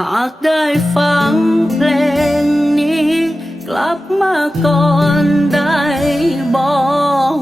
หากได้ฟังเพลงนี้ กลับมาก่อนได้บอ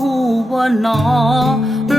หูบ่หนอ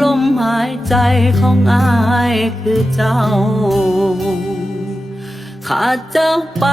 ลมหายใจของอายคือเจ้า ขาดเจ้าไป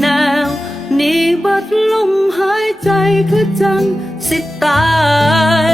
แนว นี้บัดลมหายใจคือจังสิตาย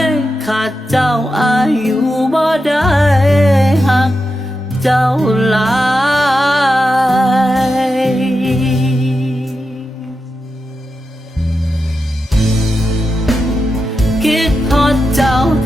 ขาดเจ้าอายุบ่ได้หัก เจ้าลา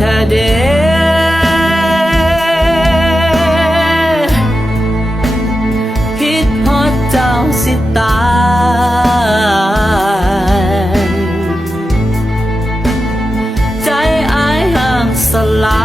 เจ้าแท้เดคิดฮอดเจ้าสิตายใจอายห่างสลา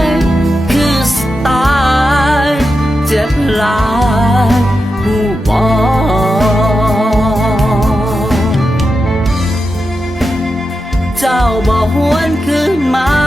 ยคือสตายเจ็บลายหูบอก เจ้าบอกหวนคืนมา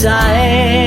ใจ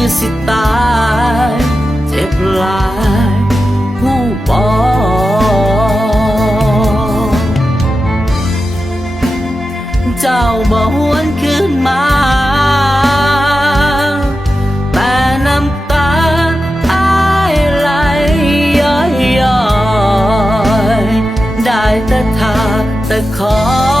ค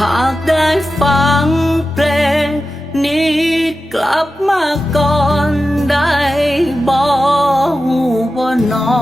หากได้ฟังเพลงนี้กลับมาก่อนได้บอกหูบ่นอ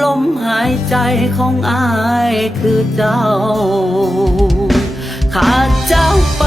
ลมหายใจของอายคือเจ้า ขาดเจ้าไป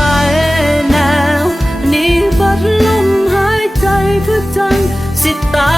แนว นี้บัดลมหายใจคือจังสิตา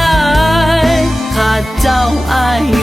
ย ขาดเจ้าอายุบ่ได้